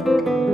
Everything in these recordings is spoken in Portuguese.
Música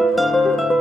Música